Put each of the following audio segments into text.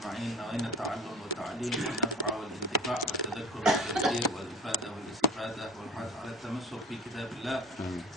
أجمعين نوينا التعلم والتعليم والنفع والانتفاع والتذكر والتذكير والإفادة والاستفادة والحث على التمسك في كتاب الله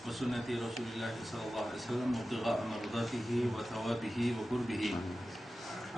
وسنة رسول الله صلى الله عليه وسلم وابتغاء مرضاته وثوابه وقربه.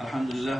Alhamdulillah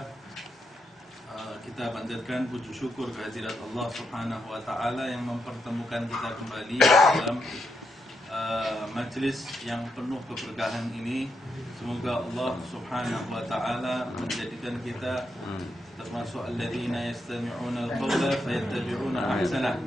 uh, kita panjatkan puji syukur kehadirat Allah Subhanahu wa taala yang mempertemukan kita kembali dalam uh, majlis yang penuh keberkahan ini. Semoga Allah Subhanahu wa taala menjadikan kita termasuk alladzina yastami'una al-qawla fayattabi'una ahsana.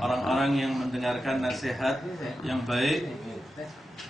Orang-orang yang mendengarkan nasihat yang baik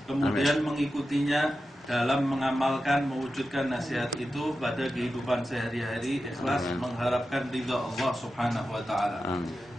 kemudian mengikutinya dalam mengamalkan mewujudkan nasihat itu pada kehidupan sehari-hari ikhlas mengharapkan ridha Allah Subhanahu wa taala.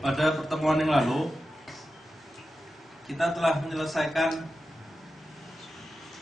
Pada pertemuan yang lalu kita telah menyelesaikan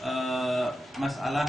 eh, masalah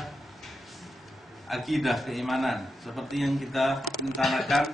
akidah keimanan seperti yang kita rencanakan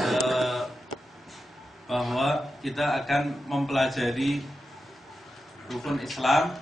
eh, bahwa kita akan mempelajari rukun Islam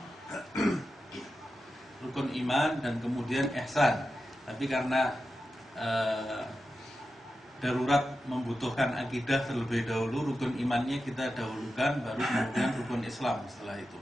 rukun iman dan kemudian ihsan. Tapi karena eh, darurat membutuhkan akidah terlebih dahulu, rukun imannya kita dahulukan, baru kemudian rukun Islam setelah itu.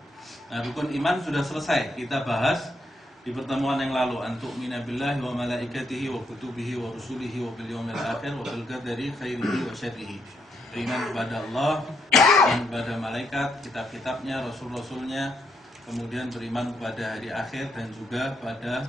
Nah, rukun iman sudah selesai kita bahas di pertemuan yang lalu antuk minabillahi wa malaikatihi wa kutubihi wa rusulihi wa bil yaumil akhir wa bil qadari khairihi wa syarrihi. Beriman kepada Allah dan kepada malaikat, kitab-kitabnya, rasul-rasulnya, kemudian beriman kepada hari akhir dan juga pada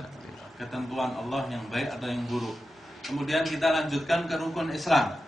ketentuan Allah yang baik atau yang buruk. Kemudian kita lanjutkan ke rukun Islam.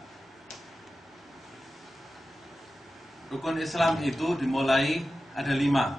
Rukun Islam itu dimulai ada lima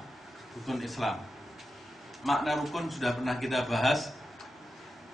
rukun Islam. Makna rukun sudah pernah kita bahas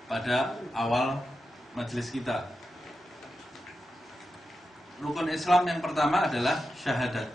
pada awal majelis kita. Rukun Islam yang pertama adalah syahadat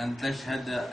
an tashhada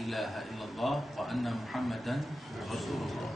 ilaha illallah wa anna muhammadan rasulullah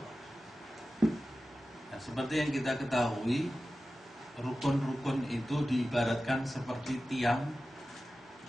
seperti yang kita ketahui rukun-rukun itu diibaratkan seperti tiang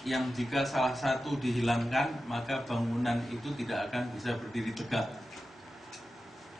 yang jika salah satu dihilangkan maka bangunan itu tidak akan bisa berdiri tegak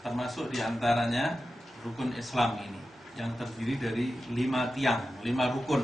termasuk di antaranya rukun Islam ini yang terdiri dari lima tiang, lima rukun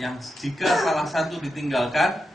yang jika salah satu ditinggalkan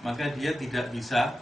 maka dia tidak bisa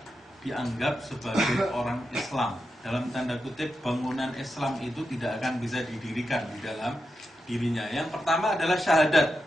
dianggap sebagai orang Islam. Dalam tanda kutip bangunan Islam itu tidak akan bisa didirikan di dalam dirinya. Yang pertama adalah syahadat.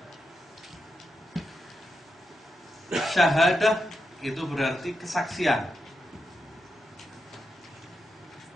Syahadat itu berarti kesaksian.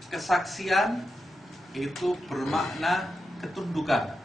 Kesaksian itu bermakna ketundukan.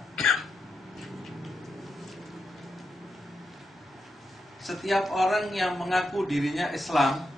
Setiap orang yang mengaku dirinya Islam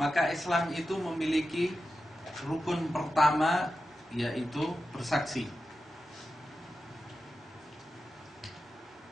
Maka Islam itu memiliki rukun pertama yaitu bersaksi.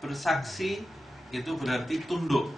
Bersaksi itu berarti tunduk.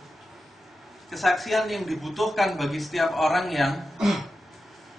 Kesaksian yang dibutuhkan bagi setiap orang yang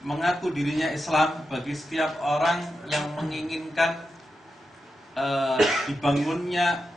mengaku dirinya Islam Bagi setiap orang yang menginginkan eh, dibangunnya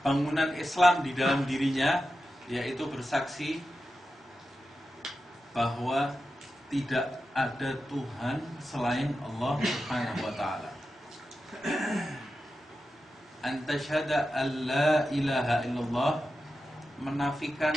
bangunan Islam di dalam dirinya yaitu bersaksi bahwa tidak ada Tuhan selain Allah Subhanahu wa taala. Antasyhada alla ilaha illallah menafikan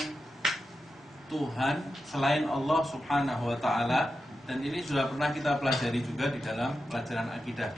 Tuhan selain Allah Subhanahu wa taala dan ini sudah pernah kita pelajari juga di dalam pelajaran akidah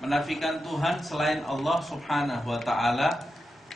menafikan Tuhan selain Allah Subhanahu wa taala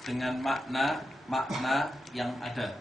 dengan makna-makna yang ada.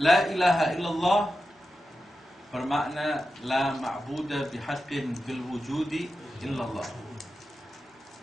La ilaha illallah bermakna la ma'buda bihaqqin fil wujudi illallah.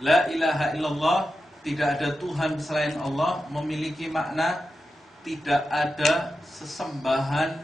La ilaha illallah tidak ada Tuhan selain Allah memiliki makna tidak ada sesembahan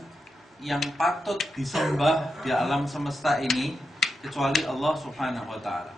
yang patut disembah di alam semesta ini kecuali Allah Subhanahu wa taala.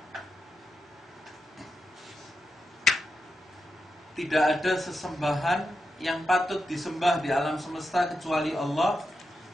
Tidak ada sesembahan yang patut disembah di alam semesta kecuali Allah,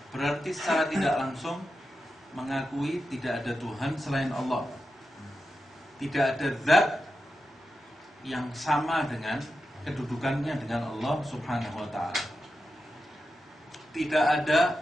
berarti secara tidak langsung mengakui tidak ada Tuhan selain Allah. Tidak ada zat yang sama dengan kedudukannya dengan Allah Subhanahu wa taala. Tidak ada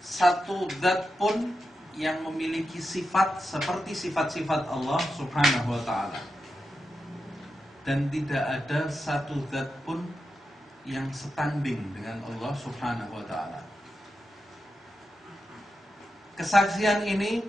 satu zat pun yang memiliki sifat seperti sifat-sifat Allah Subhanahu wa taala. Dan tidak ada satu zat pun yang setanding dengan Allah Subhanahu wa taala. Kesaksian ini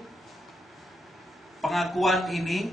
pengakuan ini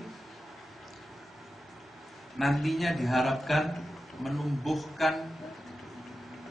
nantinya diharapkan menumbuhkan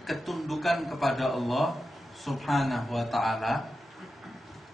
ketundukan kepada Allah Subhanahu wa taala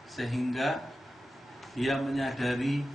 sehingga dia menyadari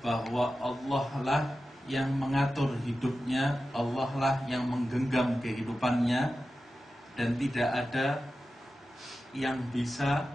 bahwa Allah lah yang mengatur hidupnya, Allah lah yang menggenggam kehidupannya dan tidak ada yang bisa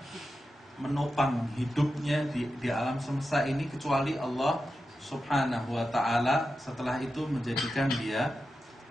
menopang hidupnya di, di alam semesta ini kecuali Allah Subhanahu wa taala setelah itu menjadikan dia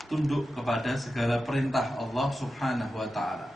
tunduk kepada segala perintah Allah Subhanahu wa taala.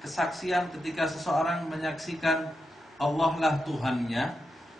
Kesaksian ketika seseorang menyaksikan Allah lah Tuhannya,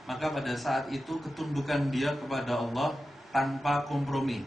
maka pada saat itu ketundukan dia kepada Allah tanpa kompromi,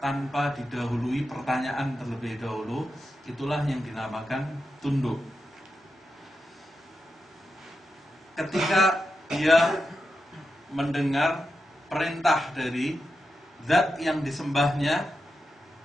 tanpa didahului pertanyaan terlebih dahulu, itulah yang dinamakan tunduk. Ketika dia mendengar perintah dari zat yang disembahnya,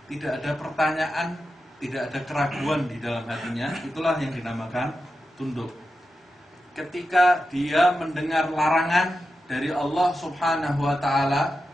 tidak ada pertanyaan, tidak ada keraguan di dalam hatinya, itulah yang dinamakan tunduk. Ketika dia mendengar larangan dari Allah Subhanahu wa taala,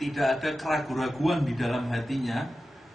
tidak ada keraguan-raguan di dalam hatinya,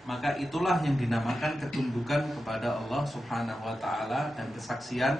maka itulah yang dinamakan ketundukan kepada Allah Subhanahu wa taala dan kesaksian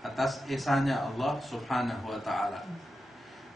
atas esanya Allah Subhanahu wa taala.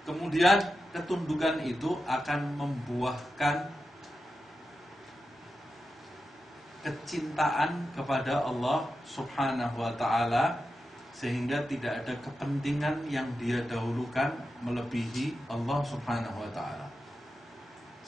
Kemudian ketundukan itu akan membuahkan kecintaan kepada Allah Subhanahu wa taala sehingga tidak ada kepentingan yang dia dahulukan melebihi Allah Subhanahu wa taala.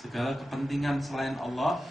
Segala kepentingan selain Allah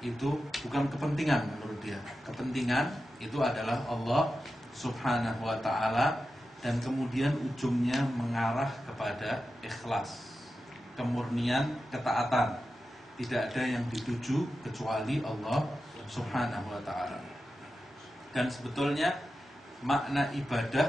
itu bukan kepentingan menurut dia. Kepentingan itu adalah Allah Subhanahu wa taala dan kemudian ujungnya mengarah kepada ikhlas, kemurnian, ketaatan. Tidak ada yang dituju kecuali Allah Subhanahu wa taala. Dan sebetulnya makna ibadah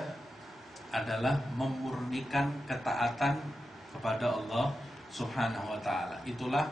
adalah memurnikan ketaatan kepada Allah Subhanahu wa taala. Itulah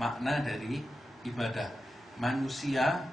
makna dari ibadah. Manusia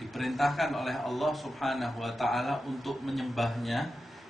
diperintahkan oleh Allah Subhanahu wa taala untuk menyembahnya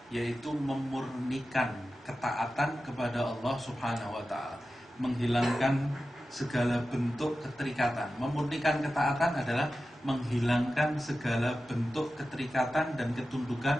yaitu memurnikan ketaatan kepada Allah Subhanahu wa taala, menghilangkan segala bentuk keterikatan. Memurnikan ketaatan adalah menghilangkan segala bentuk keterikatan dan ketundukan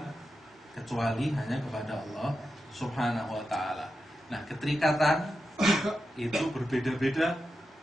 kecuali hanya kepada Allah Subhanahu wa taala. Nah, keterikatan itu berbeda-beda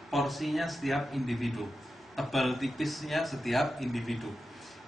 porsinya setiap individu tebal tipisnya setiap individu.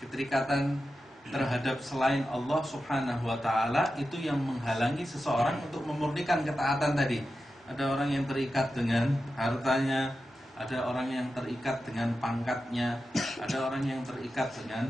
Keterikatan terhadap selain Allah Subhanahu wa taala itu yang menghalangi seseorang untuk memurnikan ketaatan tadi. Ada orang yang terikat dengan hartanya, ada orang yang terikat dengan pangkatnya, ada orang yang terikat dengan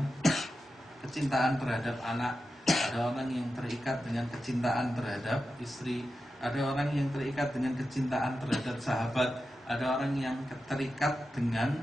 kecintaan terhadap anak, ada orang yang terikat dengan kecintaan terhadap istri, ada orang yang terikat dengan kecintaan terhadap sahabat, ada orang yang terikat dengan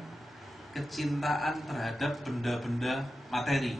kecintaan terhadap benda-benda materi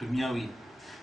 duniawi.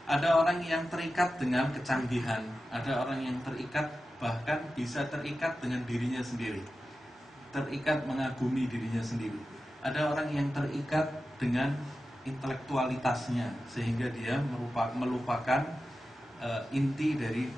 Ada orang yang terikat dengan kecanggihan, ada orang yang terikat bahkan bisa terikat dengan dirinya sendiri. Terikat mengagumi dirinya sendiri. Ada orang yang terikat dengan intelektualitasnya sehingga dia melupakan uh, inti dari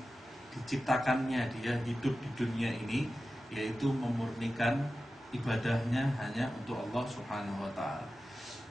diciptakannya dia hidup di dunia ini yaitu memurnikan ibadahnya hanya untuk Allah Subhanahu wa taala.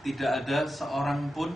Tidak ada seorang pun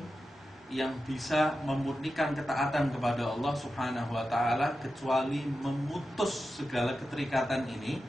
yang bisa memurnikan ketaatan kepada Allah Subhanahu wa taala kecuali memutus segala keterikatan ini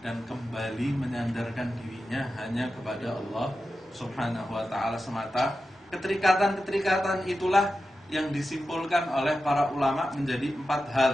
dan kembali menyandarkan dirinya hanya kepada Allah Subhanahu wa taala semata. Keterikatan-keterikatan itulah yang disimpulkan oleh para ulama menjadi empat hal.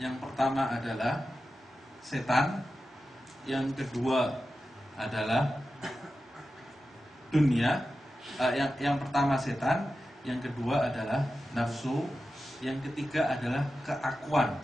Yang pertama adalah setan, yang kedua adalah dunia. Uh, yang yang pertama setan yang kedua adalah nafsu yang ketiga adalah keakuan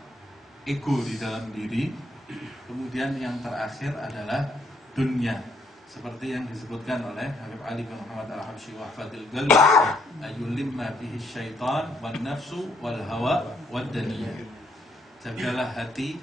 ego di dalam diri. Kemudian yang terakhir adalah dunia seperti yang disebutkan oleh Habib Ali bin Muhammad Al-Habsyi wa Fadil Gal ayulimma bihi syaitan wan nafsu wal hawa wad daniyah jagalah hati.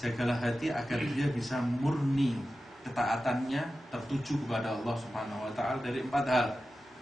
Jagalah hati agar dia bisa murni ketaatannya tertuju kepada Allah Subhanahu wa taala. Dari empat hal.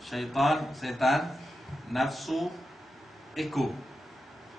Syaitan setan nafsu ego.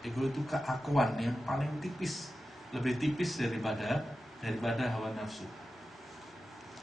Ego itu keakuan yang paling tipis lebih tipis daripada daripada hawa nafsu.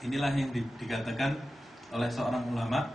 Inilah yang di, dikatakan oleh seorang ulama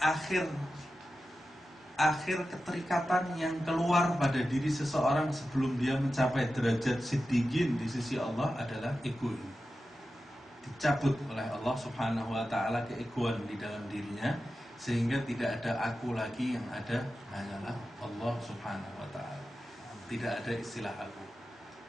akhir akhir keterikatan yang keluar pada diri seseorang sebelum dia mencapai derajat siddiqin di sisi Allah adalah ego ini. Dicabut oleh Allah Subhanahu wa taala keegoan di dalam dirinya sehingga tidak ada aku lagi yang ada hanyalah Allah Subhanahu wa taala. Tidak ada istilah aku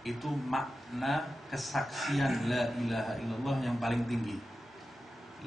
itu makna kesaksian la ilaha illallah yang paling tinggi.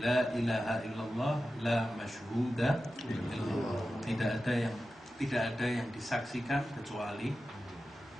La ilaha illallah la masyhuda illallah. Tidak ada yang tidak ada yang disaksikan kecuali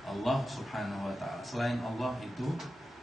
Allah Subhanahu wa taala. Selain Allah itu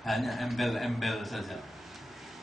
hanya embel-embel saja.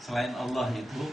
Selain Allah itu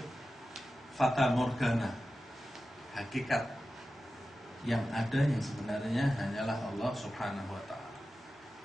fata morgana. Hakikat yang ada yang sebenarnya hanyalah Allah Subhanahu wa taala.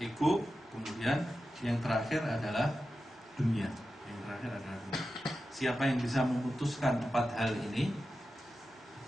Iku Kemudian yang terakhir adalah dunia. Yang terakhir adalah dunia. Siapa yang bisa memutuskan empat hal ini,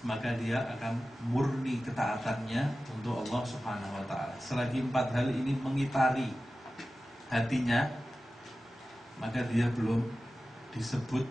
maka dia akan murni ketaatannya untuk Allah Subhanahu wa taala. Selagi empat hal ini mengitari hatinya, maka dia belum disebut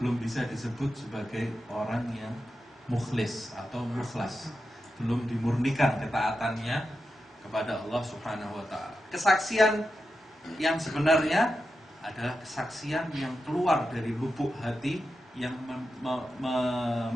belum bisa disebut sebagai orang yang mukhlis atau mukhlas. Belum dimurnikan ketaatannya kepada Allah Subhanahu wa taala. Kesaksian yang sebenarnya adalah kesaksian yang keluar dari lubuk hati yang me me me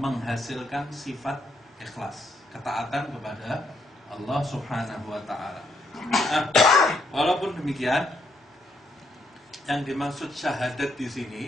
menghasilkan sifat ikhlas, ketaatan kepada Allah Subhanahu wa taala. Nah, walaupun demikian yang dimaksud syahadat di sini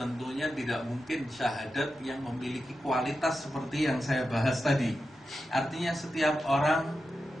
tentunya tidak mungkin syahadat yang memiliki kualitas seperti yang saya bahas tadi. Artinya setiap orang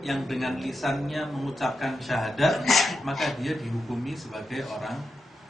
yang dengan lisannya mengucapkan syahadat maka dia dihukumi sebagai orang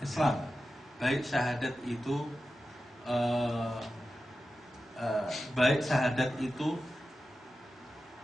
Islam. Baik syahadat itu uh, uh, baik syahadat itu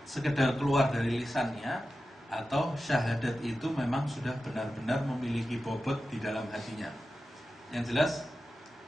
sekedar keluar dari lisannya atau syahadat itu memang sudah benar-benar memiliki bobot di dalam hatinya. Yang jelas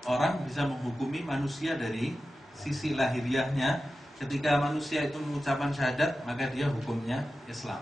orang bisa menghukumi manusia dari sisi lahiriahnya. Ketika manusia itu mengucapkan syahadat maka dia hukumnya Islam.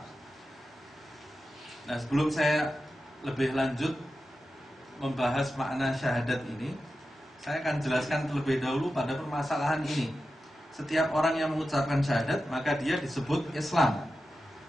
Nah sebelum saya lebih lanjut membahas makna syahadat ini, saya akan jelaskan terlebih dahulu pada permasalahan ini. Setiap orang yang mengucapkan syahadat maka dia disebut Islam.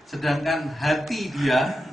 Sedangkan hati dia,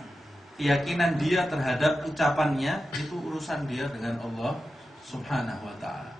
keyakinan dia terhadap ucapannya itu urusan dia dengan Allah Subhanahu wa taala.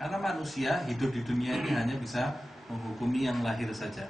Karena manusia hidup di dunia ini hanya bisa menghukumi yang lahir saja.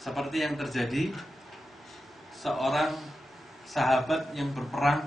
Seperti yang terjadi seorang sahabat yang berperang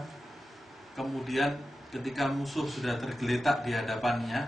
kemudian ketika musuh sudah tergeletak di hadapannya,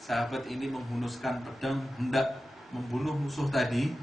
sahabat ini menghunuskan pedang hendak membunuh musuh tadi.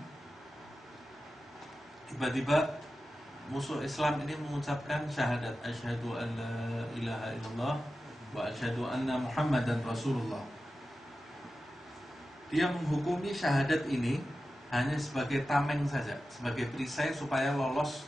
Tiba-tiba musuh Islam ini mengucapkan syahadat asyhadu an la ilaha illallah wa asyhadu anna muhammadan rasulullah dia menghukumi syahadat ini hanya sebagai tameng saja, sebagai perisai supaya lolos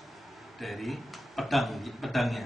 dari pedang pedangnya.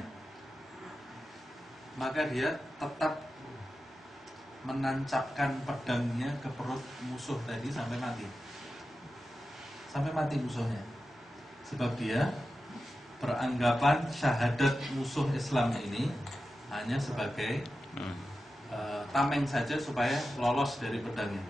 Maka dia tetap menancapkan pedangnya ke perut musuh tadi sampai mati. Sampai mati musuhnya. Sebab dia beranggapan syahadat musuh Islam ini hanya sebagai uh, tameng saja supaya lolos dari pedangnya.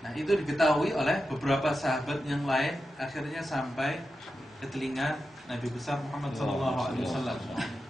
Nah itu diketahui oleh beberapa sahabat yang lain akhirnya sampai ke telinga Nabi besar Muhammad SAW.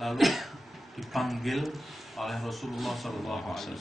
Lalu dipanggil oleh Rasulullah SAW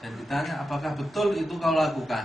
dan ditanya apakah betul itu kau lakukan?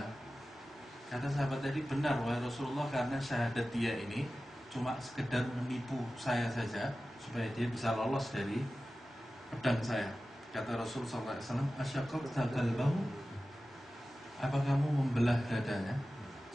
Kata sahabat tadi benar wahai Rasulullah karena syahadat dia ini cuma sekedar menipu saya saja supaya dia bisa lolos dari pedang saya. Kata Rasulullah SAW, asyakok tagal bau apa kamu membelah dadanya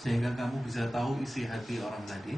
sehingga kamu bisa tahu isi hati orang tadi?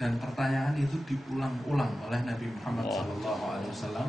Dan pertanyaan itu diulang-ulang oleh Nabi Muhammad SAW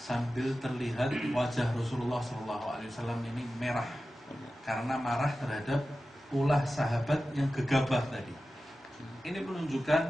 sambil terlihat wajah Rasulullah SAW ini merah karena marah terhadap ulah sahabat yang gegabah tadi. Ini menunjukkan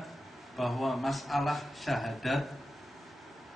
bahwa masalah syahadat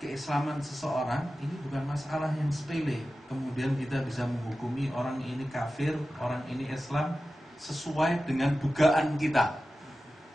keislaman seseorang ini bukan masalah yang sepele. Kemudian kita bisa menghukumi orang ini kafir, orang ini Islam sesuai dengan dugaan kita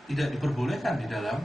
tidak diperbolehkan di dalam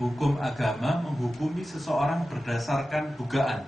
hukum agama menghukumi seseorang berdasarkan dugaan.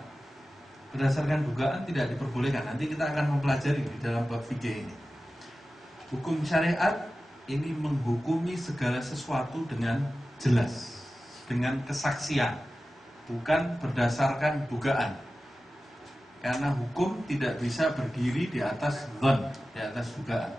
Berdasarkan dugaan tidak diperbolehkan. Nanti kita akan mempelajari di dalam bab fikih ini. Hukum syariat ini menghukumi segala sesuatu dengan jelas, dengan kesaksian, bukan berdasarkan dugaan. Karena hukum tidak bisa berdiri di atas zon, di atas dugaan.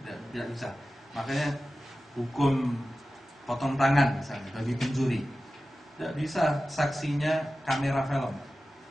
Tidak, tidak bisa. Makanya hukum potong tangan misalnya bagi pencuri. Tidak bisa saksinya kamera film.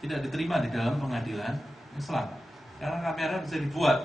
Tidak diterima di dalam pengadilan Islam. Karena kamera bisa dibuat.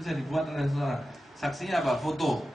Bisa dibuat oleh seseorang. Saksinya apa? Foto.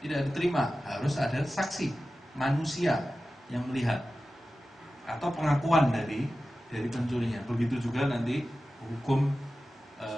Tidak diterima. Harus ada saksi manusia yang melihat atau pengakuan dari dari pencurinya. Begitu juga nanti hukum e,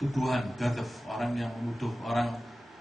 tuduhan gadaf orang yang menuduh orang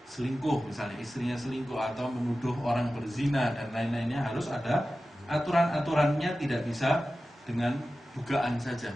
selingkuh misalnya istrinya selingkuh atau menuduh orang berzina dan lain-lainnya harus ada aturan-aturannya tidak bisa dengan dugaan saja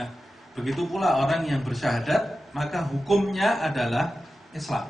Nah, begitu pula orang yang bersyahadat maka hukumnya adalah Islam.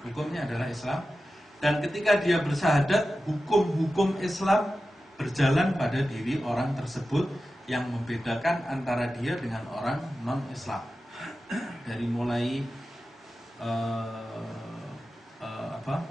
Hukumnya adalah Islam dan ketika dia bersyahadat hukum-hukum Islam berjalan pada diri orang tersebut yang membedakan antara dia dengan orang non-Islam. Dari mulai uh, uh, apa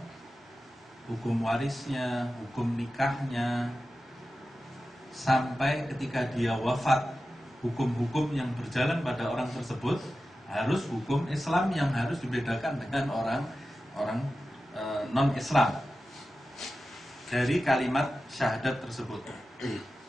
hukum warisnya, hukum nikahnya, sampai ketika dia wafat, hukum-hukum yang berjalan pada orang tersebut harus hukum Islam yang harus dibedakan dengan orang orang e, uh, non Islam dari kalimat syahadat tersebut.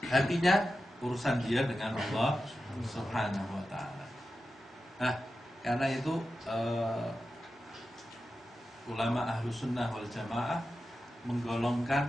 Artinya urusan dia dengan Allah Subhanahu wa taala. Nah, karena itu ulama ahlu sunnah wal jamaah menggolongkan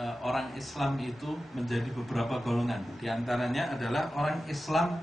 uh, orang Islam itu menjadi beberapa golongan. Di antaranya adalah orang Islam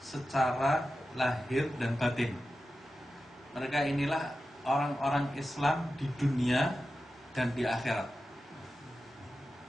secara lahir dan batin. Mereka inilah orang-orang Islam di dunia dan di akhirat.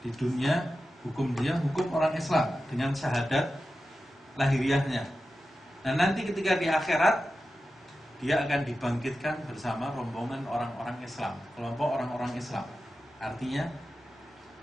Di dunia hukum dia hukum orang Islam dengan syahadat lahiriahnya. Nah nanti ketika di akhirat dia akan dibangkitkan bersama rombongan orang-orang Islam, kelompok orang-orang Islam. Artinya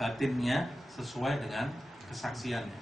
batinnya sesuai dengan kesaksiannya.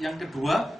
Yang kedua,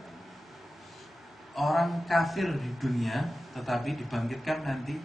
orang kafir di dunia tetapi dibangkitkan nanti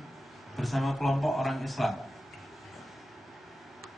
bersama kelompok orang Islam.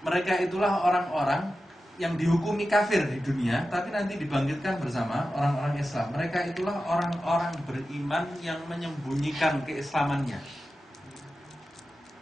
Mereka itulah orang-orang yang dihukumi kafir di dunia tapi nanti dibangkitkan bersama orang-orang Islam. Mereka itulah orang-orang beriman yang menyembunyikan keislamannya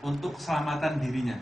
untuk keselamatan dirinya.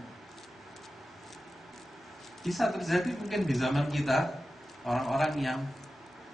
Bisa terjadi mungkin di zaman kita orang-orang yang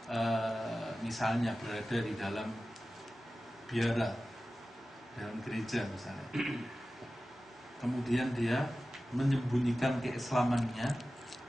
e, misalnya berada di dalam biara dalam gereja misalnya. Kemudian dia menyembunyikan keislamannya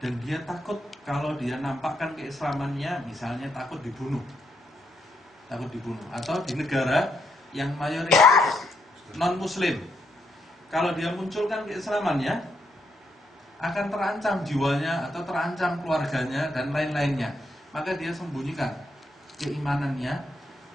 dan dia takut kalau dia nampakkan keislamannya misalnya takut dibunuh. Takut dibunuh. Atau di negara yang mayoritas non muslim kalau dia munculkan keislamannya akan terancam jiwanya atau terancam keluarganya dan lain-lainnya. Maka dia sembunyikan keimanannya.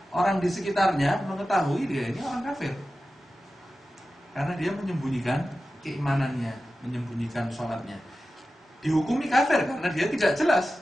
Orang di sekitarnya mengetahui dia ini orang kafir. Karena dia menyembunyikan keimanannya menyembunyikan sholatnya. Dihukumi kafir karena dia tidak jelas.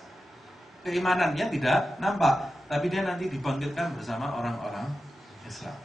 Keimanannya tidak nampak tapi dia nanti dibangkitkan bersama orang-orang Islam.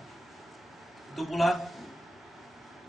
Itu pula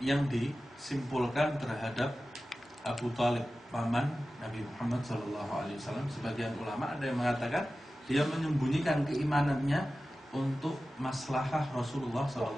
yang disimpulkan terhadap Abu Talib paman Nabi Muhammad SAW sebagian ulama ada yang mengatakan dia menyembunyikan keimanannya untuk maslahah Rasulullah SAW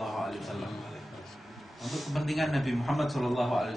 untuk kepentingan Nabi Muhammad SAW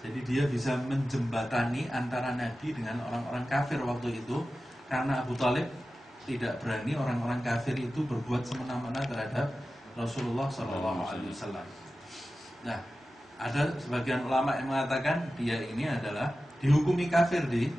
jadi dia bisa menjembatani antara Nabi dengan orang-orang kafir waktu itu karena Abu Talib tidak berani orang-orang kafir itu berbuat semena-mena terhadap Rasulullah SAW. Nah, Ada sebagian ulama yang mengatakan dia ini adalah dihukumi kafir di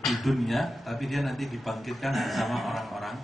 di dunia, tapi dia nanti dibangkitkan bersama orang-orang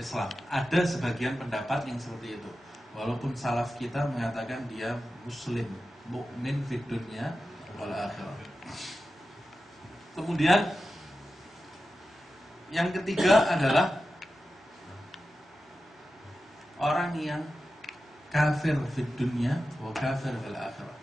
Islam. Ada sebagian pendapat yang seperti itu. Walaupun salaf kita mengatakan dia muslim, mukmin di dunia wal akhirah. Kemudian yang ketiga adalah orang yang kafir di dunia wa kafir fil akhirah.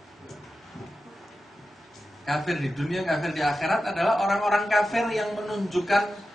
Kafir di dunia, kafir di akhirat adalah orang-orang kafir yang menunjukkan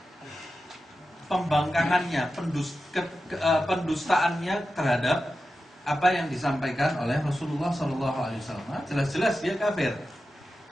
pembangkangannya, pendus, ke, ke, uh, pendustaannya terhadap apa yang disampaikan oleh Rasulullah Shallallahu Alaihi Wasallam. Jelas-jelas dia kafir.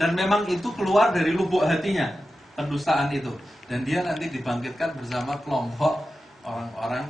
Dan memang itu keluar dari lubuk hatinya pendustaan itu. Dan dia nanti dibangkitkan bersama kelompok orang-orang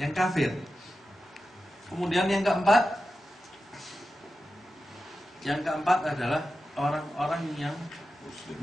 yang kafir. Kemudian yang keempat, yang keempat adalah orang-orang yang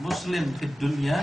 muslim di dunia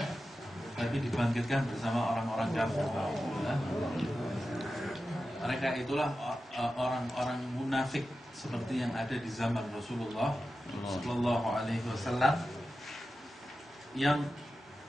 tapi dibangkitkan bersama orang-orang kafir. Mereka itulah orang-orang munafik seperti yang ada di zaman Rasulullah Shallallahu Alaihi Wasallam yang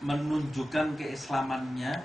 menunjukkan keislamannya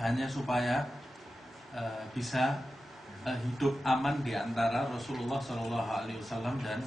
hanya supaya uh, bisa uh, hidup aman di antara Rasulullah Shallallahu Alaihi Wasallam dan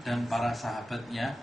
dan para sahabatnya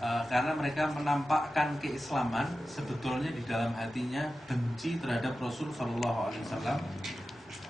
uh, karena mereka menampakkan keislaman sebetulnya di dalam hatinya benci terhadap Rasul Shallallahu Alaihi Wasallam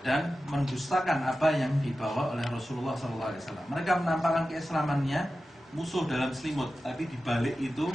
dan mendustakan apa yang dibawa oleh Rasulullah Wasallam. Mereka menampakkan keislamannya musuh dalam selimut, tapi di balik itu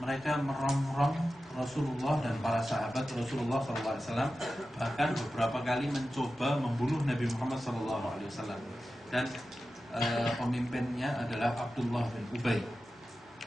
mereka merongrong Rasulullah dan para sahabat Rasulullah SAW bahkan beberapa kali mencoba membunuh Nabi Muhammad SAW dan e, pemimpinnya adalah Abdullah bin Ubay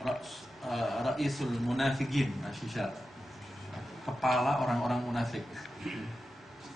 eh, Raisul Munafikin kepala orang-orang munafik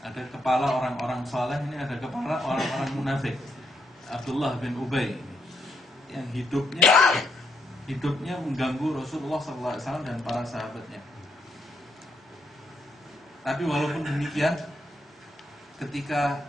ada kepala orang-orang saleh ini ada kepala orang-orang munafik Abdullah bin Ubay yang hidupnya hidupnya mengganggu Rasulullah SAW dan para sahabatnya. Tapi walaupun demikian, ketika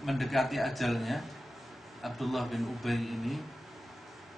mendekati ajalnya, Abdullah bin Ubay ini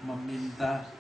meminta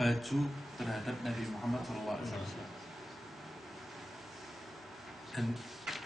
baju terhadap Nabi Muhammad SAW. Dan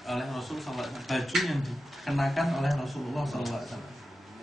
oleh Rasul SAW, baju yang dikenakan oleh Rasulullah SAW.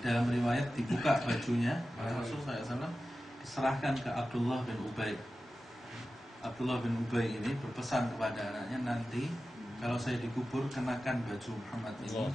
Dalam riwayat dibuka bajunya oleh Rasul SAW serahkan ke Abdullah bin Ubay. Abdullah bin Ubay ini berpesan kepada anaknya nanti kalau saya dikubur kenakan baju Muhammad ini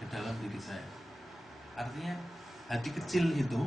ke dalam diri saya. Artinya hati kecil itu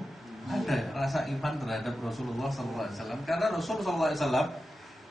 ada rasa iman terhadap Rasulullah SAW karena Rasulullah SAW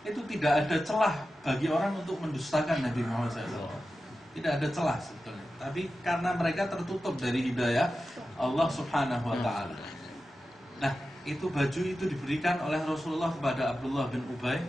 itu tidak ada celah bagi orang untuk mendustakan Nabi Muhammad SAW. Tidak ada celah sebetulnya. Tapi karena mereka tertutup dari hidayah Allah Subhanahu Wa Taala. Nah, itu baju itu diberikan oleh Rasulullah kepada Abdullah bin Ubay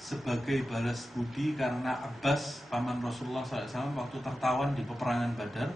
sebagai balas budi karena Abbas paman Rasulullah SAW waktu tertawan di peperangan Badar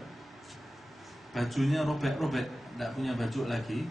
bajunya robek-robek tidak punya baju lagi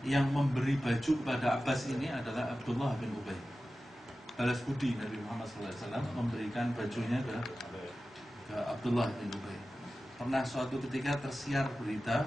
yang memberi baju kepada Abbas ini adalah Abdullah bin Ubay balas budi Nabi Muhammad SAW memberikan bajunya ke, ke Abdullah bin Ubay pernah suatu ketika tersiar berita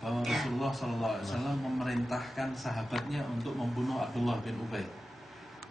bahwa Rasulullah SAW memerintahkan sahabatnya untuk membunuh Abdullah bin Ubay.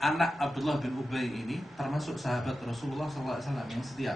Anak Abdullah bin Ubay ini termasuk sahabat Rasulullah SAW yang setia.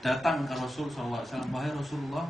Datang ke Rasul SAW, wahai Rasulullah,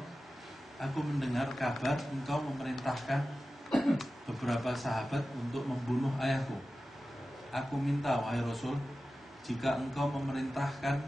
aku mendengar kabar engkau memerintahkan beberapa sahabat untuk membunuh ayahku. Aku minta, wahai Rasul, jika engkau memerintahkan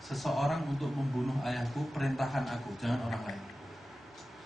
seseorang untuk membunuh ayahku, perintahkan aku, jangan orang lain.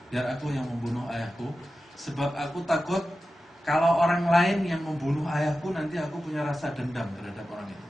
Biar aku yang membunuh ayahku. Sebab aku takut kalau orang lain yang membunuh ayahku nanti aku punya rasa dendam terhadap orang itu.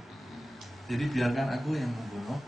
Jadi biarkan aku yang membunuh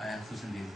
ayahku sendiri.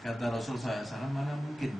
Kata Rasul SAW mana mungkin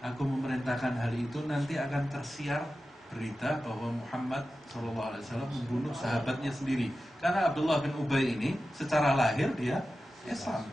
aku memerintahkan hal itu nanti akan tersiar berita bahwa Muhammad SAW membunuh sahabatnya sendiri karena Abdullah bin Ubay ini secara lahir dia Islam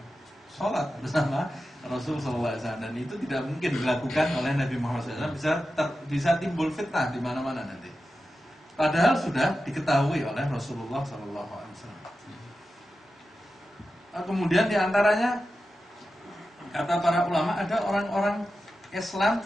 sholat bersama Rasul SAW dan itu tidak mungkin dilakukan oleh Nabi Muhammad SAW bisa ter, bisa timbul fitnah di mana-mana nanti. Padahal sudah diketahui oleh Rasulullah SAW. Nah, kemudian di antaranya kata para ulama ada orang-orang Islam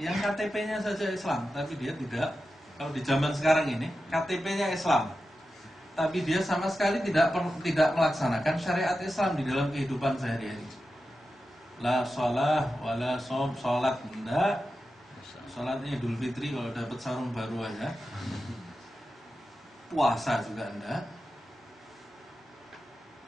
yang KTP-nya saja Islam, tapi dia tidak kalau di zaman sekarang ini KTP-nya Islam, tapi dia sama sekali tidak tidak melaksanakan syariat Islam di dalam kehidupan sehari-hari. La sholah, wala som, sholat enggak. Sholatnya Idul Fitri kalau dapat sarung baru aja. Puasa juga enggak.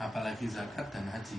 Apalagi zakat dan haji.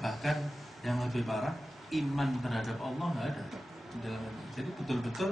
Bahkan yang lebih parah, iman terhadap Allah nggak ada di dalam itu. Jadi betul-betul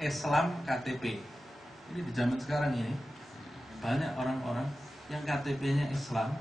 Islam KTP. Ini di zaman sekarang ini banyak orang-orang yang KTP-nya Islam,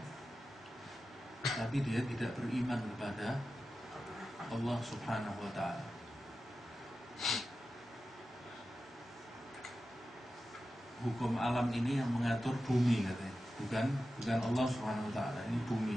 tapi dia tidak beriman kepada Allah Subhanahu wa taala. Hukum alam ini yang mengatur bumi katanya, bukan bukan Allah Subhanahu wa taala. Ini bumi.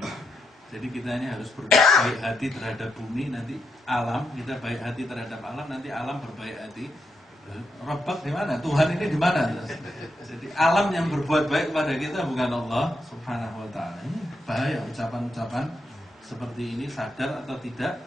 Jadi kita ini harus berbaik hati terhadap bumi, nanti alam kita baik hati terhadap alam, nanti alam berbaik hati. Rabbak di mana? Tuhan ini di mana? Jadi alam yang berbuat baik kepada kita bukan Allah Subhanahu wa taala. Ini bahaya ucapan-ucapan seperti ini sadar atau tidak.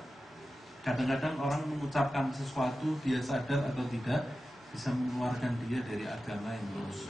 Kadang-kadang orang mengucapkan sesuatu dia sadar atau tidak bisa mengeluarkan dia dari agama yang lurus.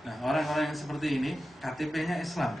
Nah, orang-orang yang seperti ini KTP-nya Islam.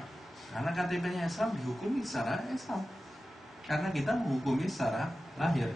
Karena KTP-nya Islam dihukumi secara Islam. Karena kita menghukumi secara lahir.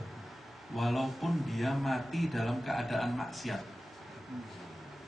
Walaupun dia mati dalam keadaan maksiat.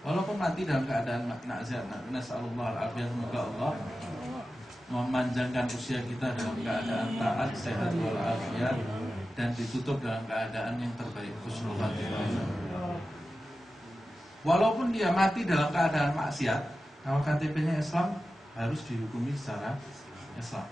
Walaupun mati dalam keadaan maksiat. Nasallallahu alaihi semoga Allah memanjangkan usia kita dalam keadaan taat, sehat walafiat dan ditutup dalam keadaan yang terbaik husnul Walaupun dia mati dalam keadaan maksiat, kalau KTP-nya Islam, harus dihukumi secara Islam.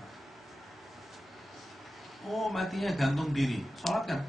Oh matinya gantung diri, sholat kan?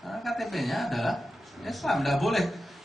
Karena KTP-nya adalah Islam, tidak boleh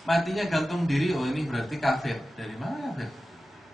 matinya gantung diri. Oh ini berarti kafir. Dari mana kafir?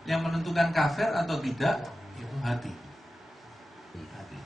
Yang menentukan kafir atau tidak itu hati. Hati.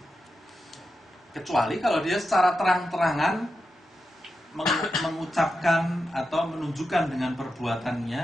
Kecuali kalau dia secara terang-terangan mengucapkan atau menunjukkan dengan perbuatannya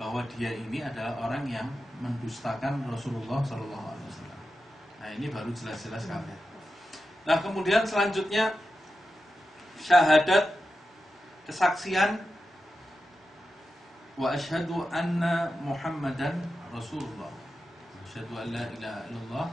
bahwa dia ini adalah orang yang mendustakan Rasulullah Shallallahu Alaihi Wasallam. Nah ini baru jelas-jelas kafir. Nah kemudian selanjutnya syahadat kesaksian wa asyhadu anna Muhammadan Rasulullah. Asyhadu an la ilaha illallah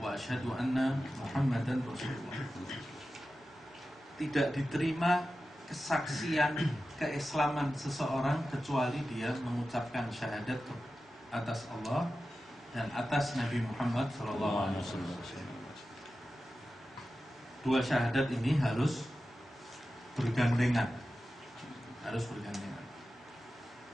wa asyhadu anna Muhammadan Rasulullah. Tidak diterima kesaksian keislaman seseorang kecuali dia mengucapkan syahadat atas Allah dan atas Nabi Muhammad SAW. Dua syahadat ini harus bergandengan, harus bergandengan.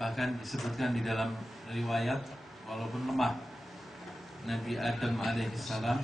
Bahkan disebutkan di dalam riwayat walaupun lemah Nabi Adam alaihissalam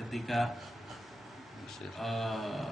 ketika uh,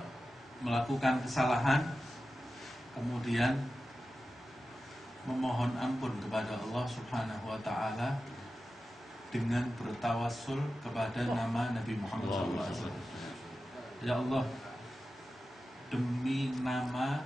melakukan kesalahan kemudian memohon ampun kepada Allah Subhanahu wa taala dengan bertawassul kepada nama Nabi Muhammad SAW. Ya Allah, demi nama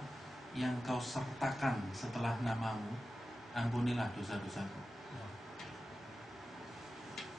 yang kau sertakan setelah namamu, ampunilah dosa-dosaku.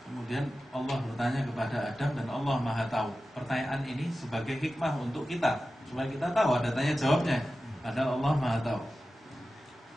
Kemudian Allah bertanya kepada Adam dan Allah Maha Tahu. Pertanyaan ini sebagai hikmah untuk kita supaya kita tahu ada tanya jawabnya. Padahal Allah Maha Tahu.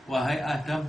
Wahai Adam,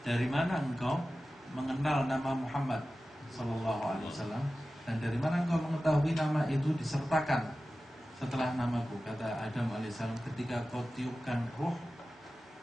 dari mana engkau mengenal nama Muhammad Sallallahu Alaihi Wasallam? Dan dari mana engkau mengetahui nama itu disertakan setelah namaku? Kata Adam alaihissalam ketika kau tiupkan roh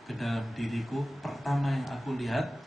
ke dalam diriku pertama yang aku lihat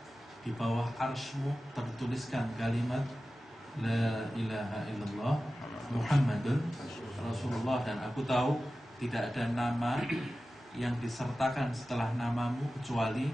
di bawah arsmu tertuliskan kalimat la ilaha illallah Muhammadun Rasulullah. Dan aku tahu tidak ada nama yang disertakan setelah namamu kecuali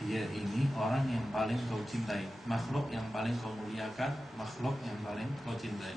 dia ini orang yang paling kau cintai, makhluk yang paling kau muliakan, makhluk yang paling kau cintai.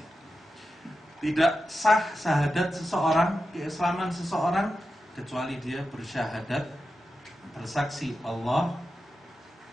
Tidak sah syahadat seseorang, keislaman seseorang kecuali dia bersyahadat bersaksi Allah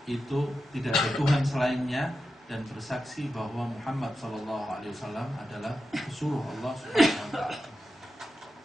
itu tidak ada Tuhan selainnya dan bersaksi bahwa Muhammad SAW adalah suruh Allah Subhanahu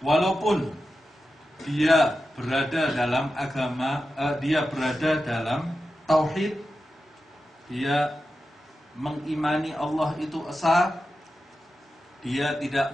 Walaupun dia berada dalam agama, uh, dia berada dalam tauhid, dia mengimani Allah itu esa, dia tidak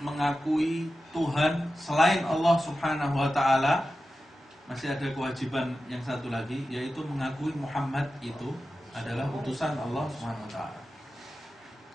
mengakui Tuhan selain Allah Subhanahu wa taala, masih ada kewajiban yang satu lagi yaitu mengakui Muhammad itu adalah utusan Allah Subhanahu wa taala.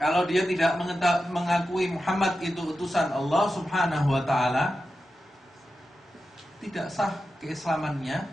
Kalau dia tidak mengakui Muhammad itu utusan Allah Subhanahu wa taala, tidak sah keislamannya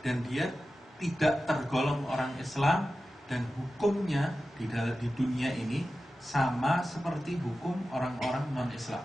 dan dia tidak tergolong orang Islam dan hukumnya di dalam di dunia ini sama seperti hukum orang-orang non-Islam.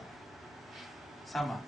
Sama.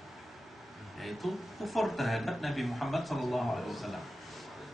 Yaitu kufur terhadap Nabi Muhammad SAW.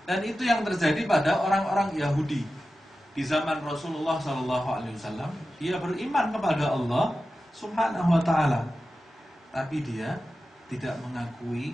Dan itu yang terjadi pada orang-orang Yahudi di zaman Rasulullah SAW. Dia beriman kepada Allah Subhanahu Wa Taala, tapi dia tidak mengakui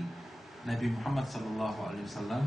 Nabi Muhammad SAW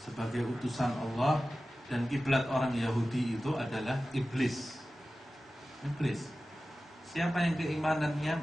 sebagai utusan Allah dan kiblat orang Yahudi itu adalah iblis iblis. Siapa yang keimanannya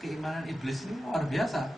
keimanan iblis ini luar biasa.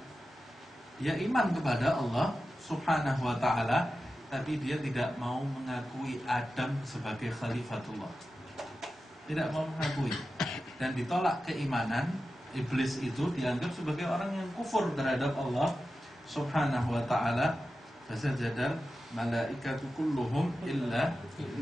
Dia iman kepada Allah Subhanahu wa taala tapi dia tidak mau mengakui Adam sebagai khalifatullah. Tidak mau mengakui dan ditolak keimanan iblis itu dianggap sebagai orang yang kufur terhadap Allah Subhanahu wa taala. Fasajadal malaikatu kulluhum illa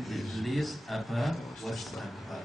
iblis aba wastakbar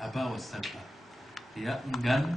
aba wastakbar. Dia enggan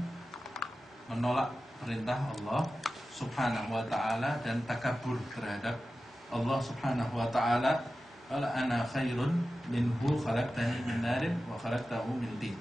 menolak perintah Allah Subhanahu wa taala dan takabur terhadap Allah Subhanahu wa taala. Qala ana khairun minhu khalaqtani min narin wa khalaqtahu min tin.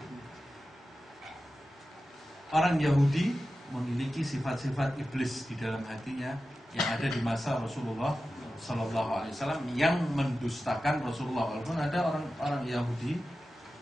Orang Yahudi memiliki sifat-sifat iblis di dalam hatinya yang ada di masa Rasulullah Sallallahu Alaihi Wasallam yang mendustakan Rasulullah. Walaupun ada orang-orang Yahudi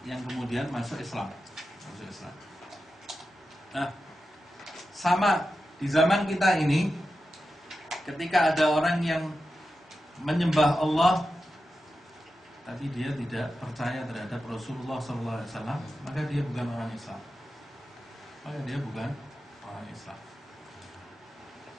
yang kemudian masuk Islam. Masuk Islam. Nah, sama di zaman kita ini ketika ada orang yang menyembah Allah tapi dia tidak percaya terhadap Rasulullah SAW, maka dia bukan orang Islam. Maka dia bukan orang Islam.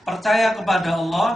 Percaya kepada Allah,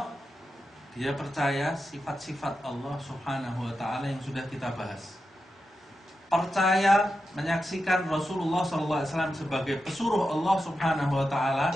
dia percaya sifat-sifat Allah Subhanahu wa taala yang sudah kita bahas percaya menyaksikan Rasulullah SAW sebagai pesuruh Allah Subhanahu Wa Taala,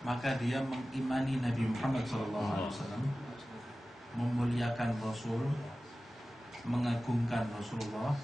maka dia mengimani Nabi Muhammad SAW, memuliakan Rasul, mengagungkan Rasulullah,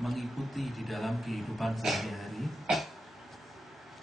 mengikuti di dalam kehidupan sehari-hari,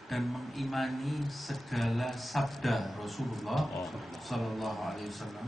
dan mengimani segala sabda Rasulullah Sallallahu Alaihi Wasallam.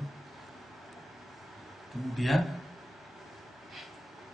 Kemudian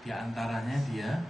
di antaranya dia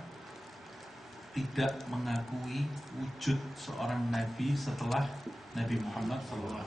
tidak mengakui wujud seorang nabi setelah Nabi Muhammad SAW.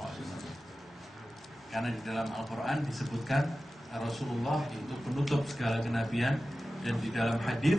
Karena di dalam Al-Quran disebutkan Rasulullah itu penutup segala kenabian dan di dalam hadis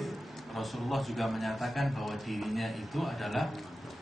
Rasulullah juga menyatakan bahwa dirinya itu adalah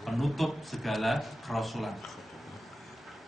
penutup segala kerasulan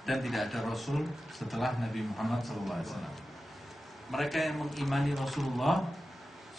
dan tidak ada Rasul setelah Nabi Muhammad SAW. Mereka yang mengimani Rasulullah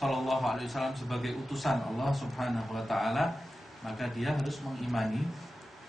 Wasallam sebagai utusan Allah Subhanahu Wa Taala maka dia harus mengimani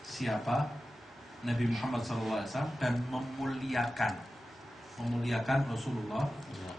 siapa Nabi Muhammad SAW dan memuliakan memuliakan Rasulullah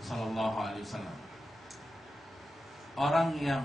Wasallam. Orang yang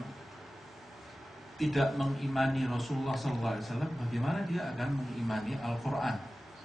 tidak mengimani Rasulullah SAW, bagaimana dia akan mengimani Al-Quran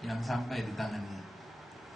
yang sampai di tangannya?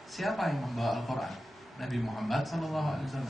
Siapa yang membawa Al-Quran? Nabi Muhammad SAW.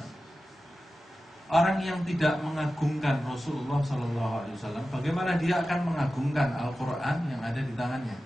Orang yang tidak mengagungkan Rasulullah Wasallam, bagaimana dia akan mengagungkan Al-Quran yang ada di tangannya?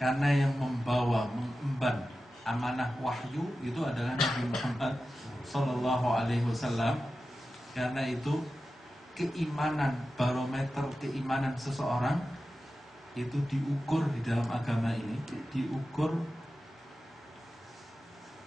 Karena yang membawa, mengemban amanah wahyu itu adalah Nabi Muhammad Wasallam. Karena itu keimanan, barometer keimanan seseorang itu diukur di dalam agama ini, diukur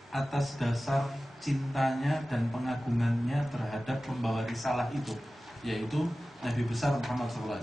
atas dasar cintanya dan pengagungannya terhadap pembawa risalah itu yaitu Nabi besar Muhammad SAW.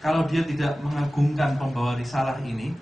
Kalau dia tidak mengagungkan pembawa risalah ini,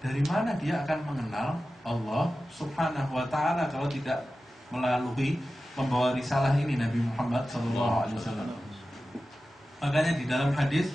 dari mana dia akan mengenal Allah Subhanahu wa taala kalau tidak melalui pembawa risalah ini Nabi Muhammad SAW. Makanya di dalam hadis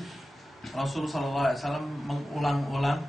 Rasulullah SAW mengulang-ulang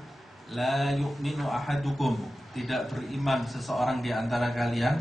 la yu'minu ahadukum. Tidak beriman seseorang di antara kalian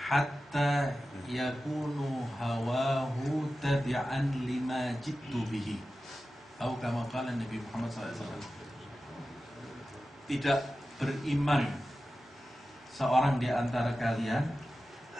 hatta yakunu hawahu tabi'an lima jittu bihi. Atau kama qala Nabi Muhammad SAW tidak beriman seorang di antara kalian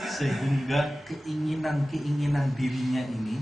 sehingga keinginan-keinginan dirinya ini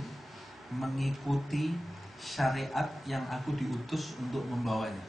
mengikuti syariat yang aku diutus untuk membawanya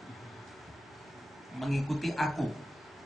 mengikuti aku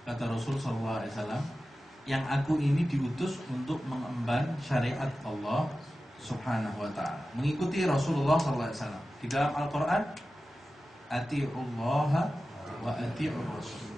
kata Rasul SAW yang aku ini diutus untuk mengemban syariat Allah Subhanahu wa taala. Mengikuti Rasulullah SAW. Di dalam Al-Qur'an atiullaha wa atiur rasul.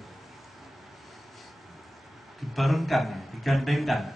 Dibarengkan, digandengkan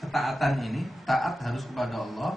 ketaatan ini, taat harus kepada Allah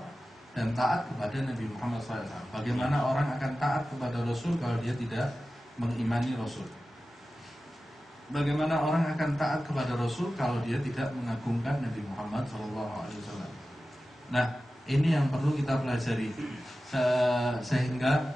dan taat kepada Nabi Muhammad SAW. Bagaimana orang akan taat kepada Rasul kalau dia tidak mengimani Rasul? Bagaimana orang akan taat kepada Rasul kalau dia tidak mengagungkan Nabi Muhammad SAW? Nah, ini yang perlu kita pelajari sehingga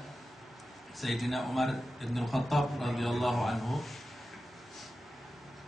Sayyidina Umar bin Khattab radhiyallahu anhu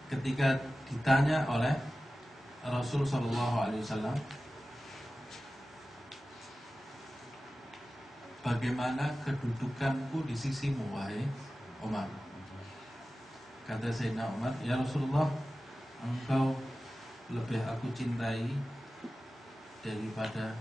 ketika ditanya oleh Rasul Shallallahu Alaihi Wasallam bagaimana kedudukanku di sisimu wahai Umar Kata Sayyidina Umar, Ya Rasulullah, engkau lebih aku cintai daripada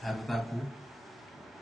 hartaku,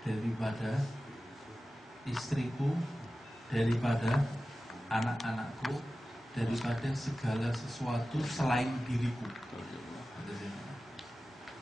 daripada istriku, daripada anak-anakku, daripada segala sesuatu selain diriku.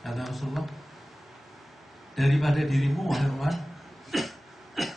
Kata Rasulullah, daripada dirimu, wahai Umar,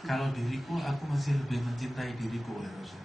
kalau diriku aku masih lebih mencintai diriku oleh Rasul.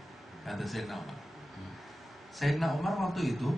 Kata Sayyidina Umar. Sayyidina Umar waktu itu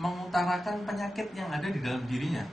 mengutarakan penyakit yang ada di dalam dirinya.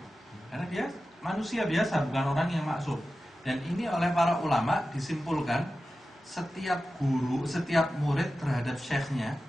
Karena dia manusia biasa bukan orang yang maksud dan ini oleh para ulama disimpulkan setiap guru setiap murid terhadap syekhnya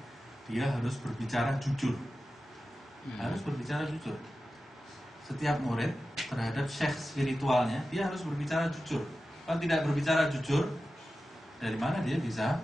dia harus berbicara jujur. Hmm. harus berbicara jujur. Setiap murid terhadap syekh spiritualnya dia harus berbicara jujur kalau tidak berbicara jujur, dari mana dia bisa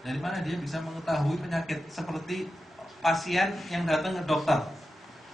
dari mana dia bisa mengetahui penyakit seperti pasien yang datang ke dokter.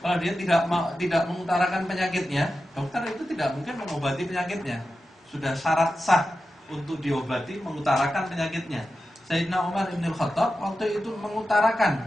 Kalau dia tidak tidak mengutarakan penyakitnya, dokter itu tidak mungkin mengobati penyakitnya. Sudah syarat sah untuk diobati mengutarakan penyakitnya. Sayyidina Umar bin Khattab waktu itu mengutarakan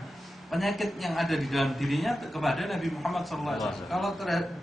penyakit yang ada di dalam dirinya kepada Nabi Muhammad SAW. Kalau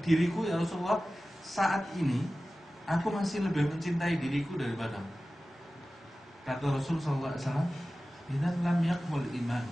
diriku ya Rasulullah saat ini Aku masih lebih mencintai diriku daripada Kata Rasul SAW Idan lam yakmul iman.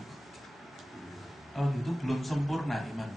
Kalau itu belum sempurna iman.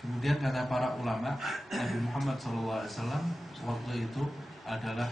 Kemudian kata para ulama Nabi Muhammad SAW Waktu itu adalah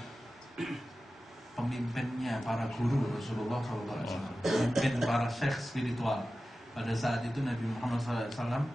Pemimpinnya para guru Rasulullah SAW Pemimpin para syekh spiritual Pada saat itu Nabi Muhammad SAW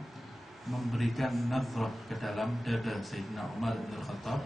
Memberikan nazrah ke dalam dada Sayyidina Umar bin Khattab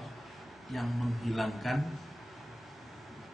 yang menghilangkan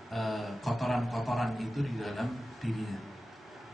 eh, kotoran-kotoran uh, itu di dalam dirinya.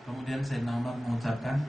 Kemudian saya Umar mengucapkan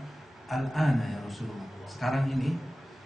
Al-ana ya Rasulullah. Sekarang ini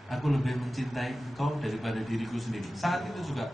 aku lebih mencintai engkau daripada diriku sendiri. Saat itu juga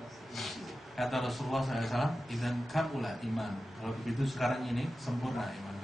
kata Rasulullah SAW, "Idan kamulah iman." Kalau begitu sekarang ini sempurna iman.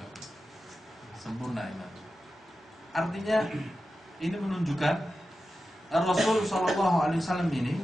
Sempurna iman. Artinya ini menunjukkan Rasul Shallallahu Alaihi Wasallam ini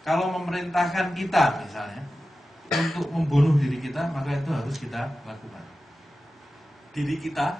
kalau memerintahkan kita misalnya untuk membunuh diri kita, maka itu harus kita lakukan. Diri kita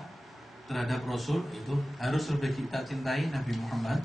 terhadap Rasul itu harus lebih kita cintai Nabi Muhammad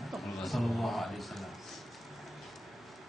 Sallallahu Alaihi Wasallam.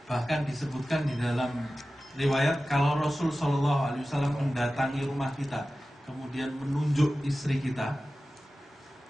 Bahkan disebutkan di dalam riwayat kalau Rasul Sallallahu Alaihi Wasallam mendatangi rumah kita, kemudian menunjuk istri kita,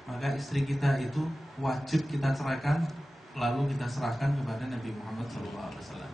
maka istri kita itu wajib kita ceraikan lalu kita serahkan kepada Nabi Muhammad SAW.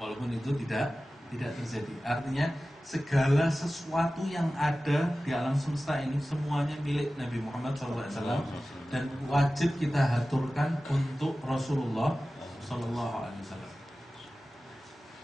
Walaupun itu tidak tidak terjadi. Artinya segala sesuatu yang ada di alam semesta ini semuanya milik Nabi Muhammad SAW dan wajib kita haturkan untuk Rasulullah SAW.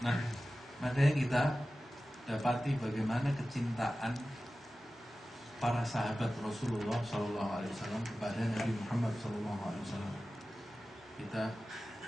Nah, makanya kita dapati bagaimana kecintaan para sahabat Rasulullah SAW kepada Nabi Muhammad SAW kita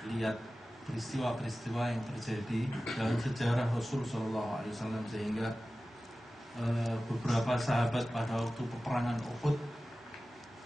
lihat peristiwa-peristiwa yang terjadi dalam sejarah Rasul Shallallahu Alaihi Wasallam sehingga e, beberapa sahabat pada waktu peperangan Uhud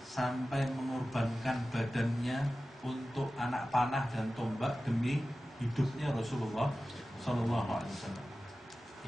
sampai mengorbankan badannya untuk anak panah dan tombak demi hidupnya Rasulullah Shallallahu Alaihi Wasallam.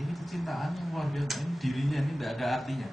Ini kecintaan yang luar biasa. Ini dirinya ini tidak ada artinya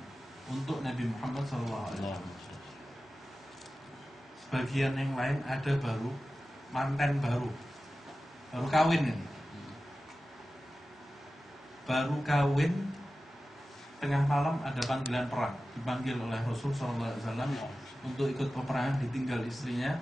untuk Nabi Muhammad Wasallam. Sebagian yang lain ada baru manten baru, baru kawin ini, baru kawin tengah malam ada panggilan perang, dipanggil oleh Rasul Wasallam untuk ikut peperangan, ditinggal istrinya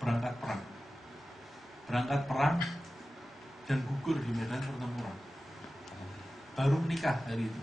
berangkat perang, berangkat perang dan gugur di medan pertempuran. Baru menikah hari itu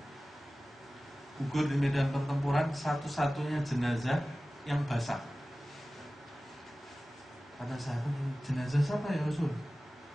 gugur di medan pertempuran satu-satunya jenazah yang basah Kata sahabat, jenazah siapa ya Rasul?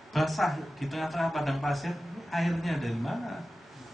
Basah di tengah-tengah padang pasir, airnya dari mana?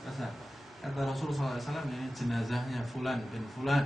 Basah. Kata Rasul SAW, ini jenazahnya Fulan bin Fulan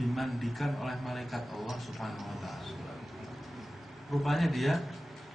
dimandikan oleh malaikat Allah Subhanahu Wa Taala. Rupanya dia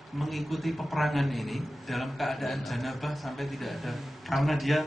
mengikuti peperangan ini dalam keadaan janabah sampai tidak ada karena dia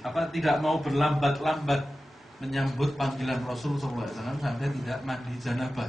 apa tidak mau berlambat-lambat menyambut panggilan Rasul SAW sampai tidak mandi janabah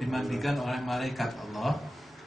dimandikan oleh malaikat Allah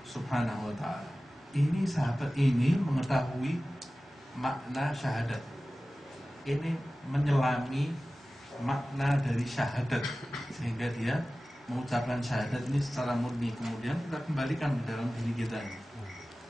Subhanahu wa taala. Ini sahabat ini mengetahui makna syahadat. Ini menyelami makna dari syahadat sehingga dia mengucapkan syahadat ini secara murni. Kemudian kita kembalikan ke dalam diri kita.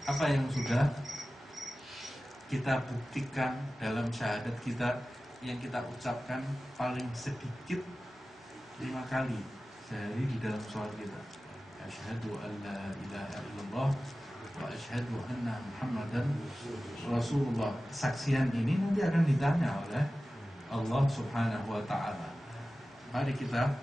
Apa yang sudah kita buktikan dalam syahadat kita yang kita ucapkan paling sedikit lima kali sehari di dalam sholat kita. Asyhadu an la ilaha illallah wa asyhadu anna Muhammadan Rasulullah. Kesaksian ini nanti akan ditanya oleh Allah Subhanahu wa taala. Mari kita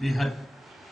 lihat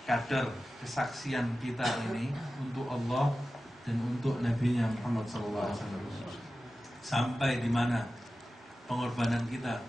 kadar kesaksian kita ini untuk Allah dan untuk Nabi-Nya Muhammad sallallahu alaihi wasallam. Sampai di mana pengorbanan kita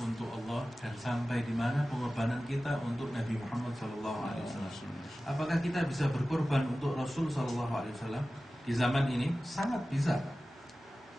untuk Allah dan sampai di mana pengorbanan kita untuk Nabi Muhammad SAW. Apakah kita bisa berkorban untuk Rasul SAW di zaman ini? Sangat bisa,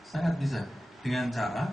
sangat bisa dengan cara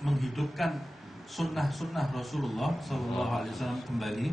menghidupkan sunnah-sunnah Rasulullah SAW kembali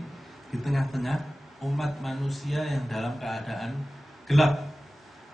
di tengah-tengah umat manusia yang dalam keadaan gelap,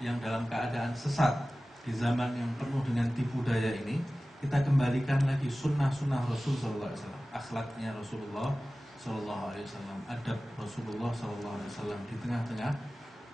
yang dalam keadaan sesat di zaman yang penuh dengan tipu daya ini kita kembalikan lagi sunnah-sunnah Rasul Sallallahu Alaihi Wasallam, akhlaknya Rasulullah Sallallahu Alaihi Wasallam, adab Rasulullah Sallallahu Alaihi Wasallam di tengah-tengah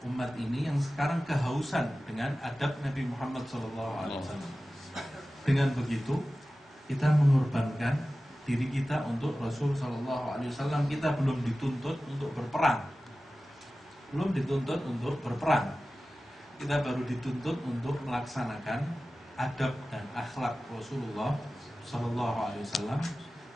umat ini yang sekarang kehausan dengan adab Nabi Muhammad Sallallahu Alaihi Wasallam. Dengan begitu kita mengorbankan diri kita untuk Rasul Sallallahu Alaihi Wasallam. Kita belum dituntut untuk berperang, belum dituntut untuk berperang. Kita baru dituntut untuk melaksanakan adab dan akhlak Rasulullah Shallallahu Alaihi Wasallam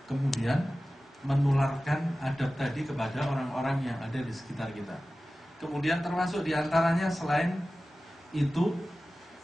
kemudian menularkan adab tadi kepada orang-orang yang ada di sekitar kita. Kemudian termasuk di antaranya selain itu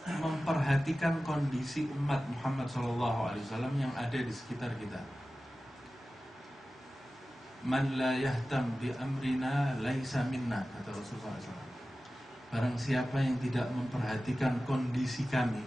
memperhatikan kondisi umat Muhammad Shallallahu Alaihi Wasallam yang ada di sekitar kita. Man la yahtam bi amrina laisa minna kata Rasulullah SAW. Barang siapa yang tidak memperhatikan kondisi kami,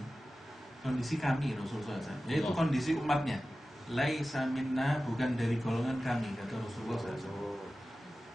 kondisi kami Rasulullah SAW yaitu oh. kondisi umatnya. Laisa minna bukan dari golongan kami kata Rasulullah SAW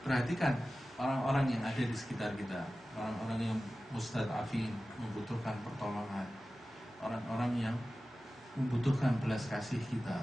perhatikan orang-orang yang ada di sekitar kita orang-orang yang mustadafin membutuhkan pertolongan orang-orang yang membutuhkan belas kasih kita.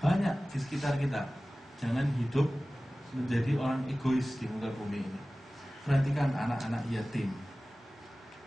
Banyak di sekitar kita. Jangan hidup menjadi orang egois di muka bumi ini perhatikan anak-anak yatim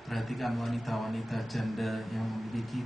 Perhatikan wanita-wanita janda yang memiliki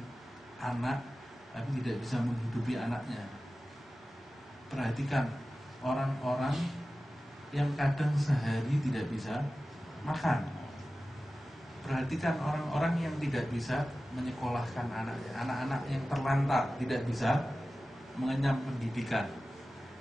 anak tapi tidak bisa menghidupi anaknya. Perhatikan orang-orang yang kadang sehari tidak bisa makan. Perhatikan orang-orang yang tidak bisa menyekolahkan anaknya, anak-anak yang terlantar tidak bisa mengenyam pendidikan.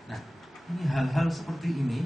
Nah, ini hal-hal seperti ini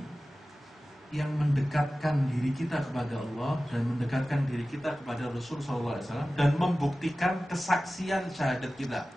yang mendekatkan diri kita kepada Allah dan mendekatkan diri kita kepada Rasul SAW dan membuktikan kesaksian syahadat kita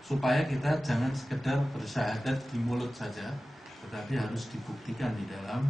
supaya kita jangan sekedar bersyahadat di mulut saja tetapi harus dibuktikan di dalam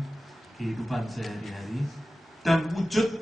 kehidupan sehari-hari dan wujud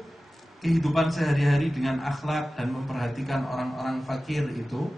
kehidupan sehari-hari dengan akhlak dan memperhatikan orang-orang fakir itu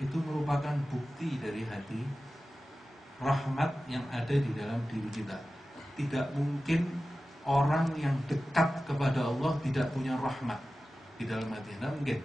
itu merupakan bukti dari hati rahmat yang ada di dalam diri kita. Tidak mungkin orang yang dekat kepada Allah tidak punya rahmat di dalam hatinya. Tidak mungkin.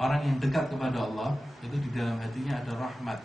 Orang yang dekat kepada Allah itu di dalam hatinya ada rahmat.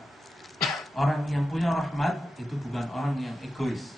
Orang yang punya rahmat itu bukan orang yang egois.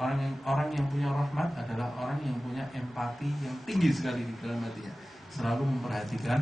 Orang yang orang yang punya rahmat adalah orang yang punya empati yang tinggi sekali di dalam hatinya. Selalu memperhatikan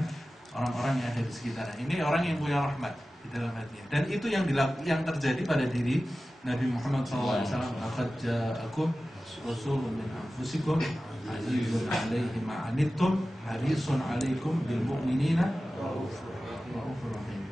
orang-orang yang ada di sekitarnya. Ini orang yang punya rahmat di dalam hatinya. Dan itu yang dilaku, yang terjadi pada diri Nabi Muhammad SAW. Laqad ja'akum rasulun min anfusikum azizun 'alaihi ma anittum harisun 'alaikum bil mu'minina raufur rahim.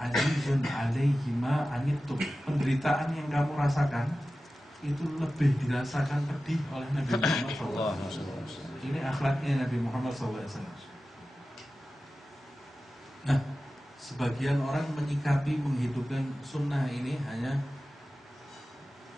Azizun 'alaihi ma anittum. Penderitaan yang kamu rasakan itu lebih dirasakan pedih oleh Nabi Muhammad SAW. Ini akhlaknya Nabi Muhammad SAW. Nah, sebagian orang menyikapi menghidupkan sunnah ini hanya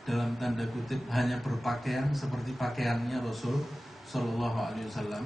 dalam tanda kutip hanya berpakaian seperti pakaiannya Rasul Shallallahu Alaihi Wasallam,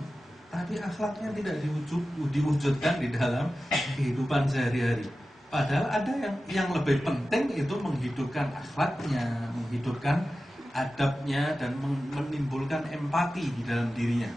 tapi akhlaknya tidak diwujud, diwujudkan di dalam kehidupan sehari-hari. Padahal ada yang yang lebih penting itu menghidupkan akhlaknya, menghidupkan adabnya dan menimbulkan empati di dalam dirinya,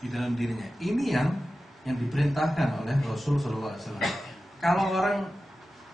di dalam dirinya. Ini yang yang diperintahkan oleh Rasul Shallallahu Alaihi Wasallam. Kalau orang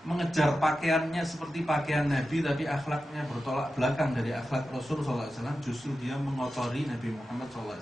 mengejar pakaiannya seperti pakaian Nabi tapi akhlaknya bertolak belakang dari akhlak Rasul SAW justru dia mengotori Nabi Muhammad SAW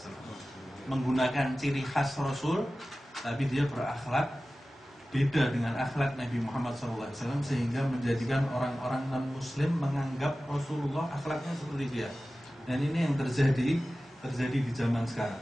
menggunakan ciri khas Rasul tapi dia berakhlak beda dengan akhlak Nabi Muhammad SAW sehingga menjadikan orang-orang non Muslim menganggap Rasulullah akhlaknya seperti dia. Dan ini yang terjadi terjadi di zaman sekarang.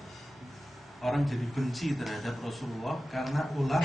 Orang jadi benci terhadap Rasulullah karena ulah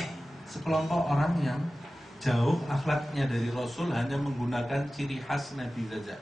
sekelompok orang yang jauh akhlaknya dari Rasul hanya menggunakan ciri khas Nabi saja.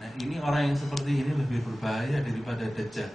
Nah ini orang yang seperti ini lebih berbahaya daripada Dajjal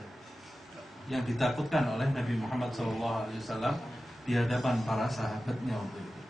yang ditakutkan oleh Nabi Muhammad SAW di hadapan para sahabatnya waktu itu.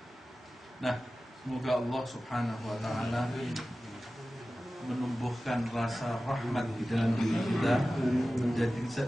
Nah semoga Allah Subhanahu Wa Taala menumbuhkan rasa rahmat di dalam diri kita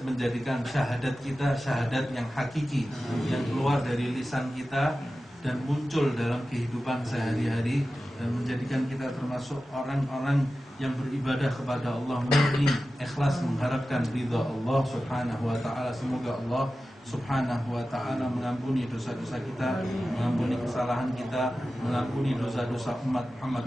menjadikan syahadat kita syahadat yang hakiki yang keluar dari lisan kita dan muncul dalam kehidupan sehari-hari dan menjadikan kita termasuk orang-orang yang beribadah kepada Allah murni ikhlas mengharapkan ridha Allah Subhanahu wa taala. Semoga Allah Subhanahu wa taala mengampuni dosa-dosa kita, mengampuni kesalahan kita, mengampuni dosa-dosa umat Muhammad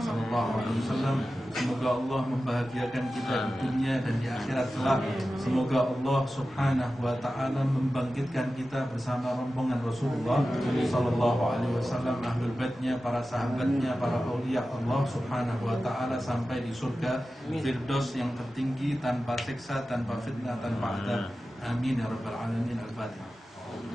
sallallahu alaihi wasallam. Semoga Allah membahagiakan kita di dunia dan di akhirat kelak. Semoga Allah Subhanahu wa taala membangkitkan kita bersama rombongan Rasulullah sallallahu alaihi wasallam, ahlul baitnya, para sahabatnya, para auliya Allah Subhanahu wa taala sampai di surga Firdaus yang tertinggi tanpa siksa, tanpa fitnah, tanpa adab. Amin ya rabbal alamin. Al-Fatihah.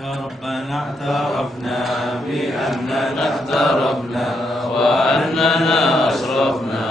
يا ربنا اعترفنا بأننا اقتربنا وأننا أسرفنا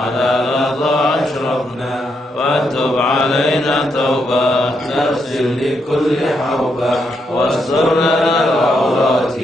على رضا أشرفنا وتب علينا توبة. نغسل لكل حوبة واستر لنا العورات.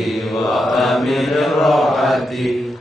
وآمن الروعات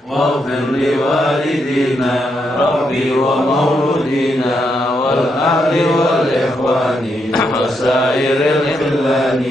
واغفر لوالدينا ربي ومولودينا والأهل والإخوان وسائر الخلان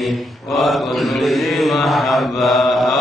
وكل ذي محبة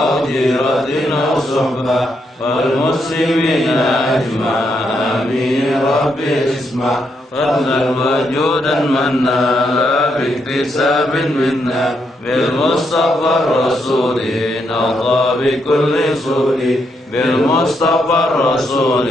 أو جيرة أو صحبة والمسلمين أجمع آمين. ربي اسمع. فضلا وجودا منا لا باكتساب منا. بالمصطفى الرسول نرضى بكل سول بالمصطفى الرسول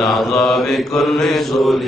نرضى بكل سول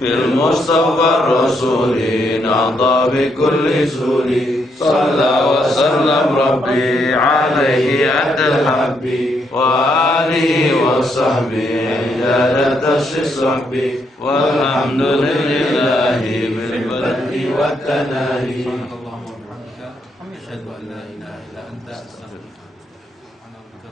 بالمصطفى الرسول نرضى بكل سول صلى وسلم ربي عليه عد الحب وآله وصحبه عدادة الصحب. والحمد لله بالبدء والتناهي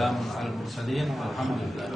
سلام على المرسلين والحمد لله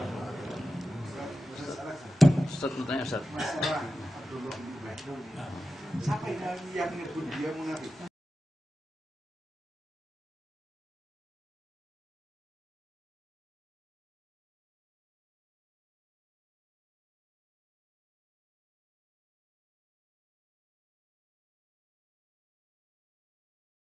Ustaz bertanya Ustaz. Siapa yang yang menyebut dia munafik?